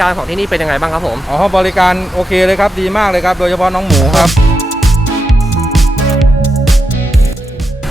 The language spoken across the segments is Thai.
การของที่นี่เป็นยังไงบ้างครับผม อ๋อบริการโอเคเลยครับดีมากเลยครับ โดยเฉพาะน้องหมูครับ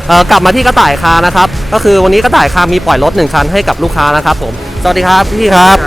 เอ่อกลับมาที่กระต่ายคาร์นะครับ ก็คือวันนี้กระต่ายคาร์มีปล่อยรถหนึ่งคันให้กับลูกค้านะครับผม สวัสดีครับพี่ครับ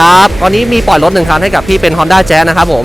ครับวันนี้มีปล่อยรถหนึ่งคันให้กับพี่เป็น Honda Jazz นะครับผม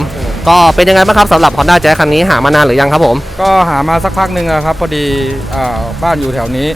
ก็เป็นยังไงบ้างครับสำหรับ Honda Jazz คันนี้หามานานหรือยังครับผม ก็หามาสักพักหนึ่งอะครับ พอดีอ่าบ้านอยู่แถวนี้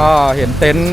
ก็เห็นเต็นท์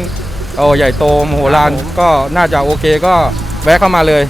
โอ้ใหญ่โตมโหฬารครับผม ก็น่าจะโอเคก็แวะเข้ามาเลย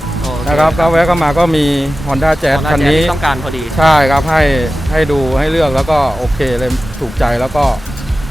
นะครับก็แวะเข้ามาก็มี Honda Jazz คันนี้ต้องการพอดี ใช่ครับให้ให้ดูให้เลือกแล้วก็โอเคเลยถูกใจแล้วก็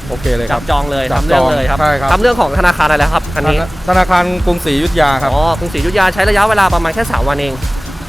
โอเคเลยคจัรับบจองเลยจับทำเรื่องจองเลยครับใช่ครับทำเรื่องของธนาคารอะไรครับคันนี้ธนาคารกรุงศรีอยุธยาครับอ๋อกรุงศรีอยุธยาใช้ระยะเวลาประมาณแค่3วันเอง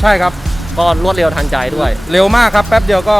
ใช่ครับ ก็รวดเร็วทันใจด้วย เร็วมากครับแป๊บเดียวก็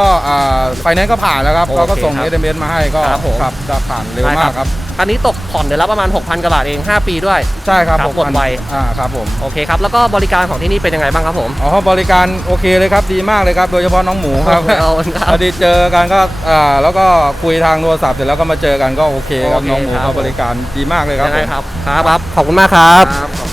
ไฟแนนซ์ก็ผ่านแล้วครับโอเคเขาก็ส่งครับเอเดเมนมาให้ก็ครับผมครับจะผ่านเร็วได้ครับมากครับคันนี้ตกผ่อนเดือนละประมาณ 6,000กว่าบาทเอง 5 ปีด้วย ใช่ครับครับผมกดไว อ่าครับผมโอเคครับ แล้วก็บริการของที่นี่เป็นยังไงบ้างครับผม อ๋อบริการโอเคเลยครับดีมากเลยครับ โดยเฉพาะน้องหมูครับเอาครับพอดีเจอกันก็อ่าแล้วก็คุยทางโทรศัพท์เสร็จแล้วก็มาเจอกันก็โอเคครับโอเคน้องหมูครับ เขาบริการดีมากเลยครับยังไงผม ครับ ครับครับขอบคุณมากครับ ครับ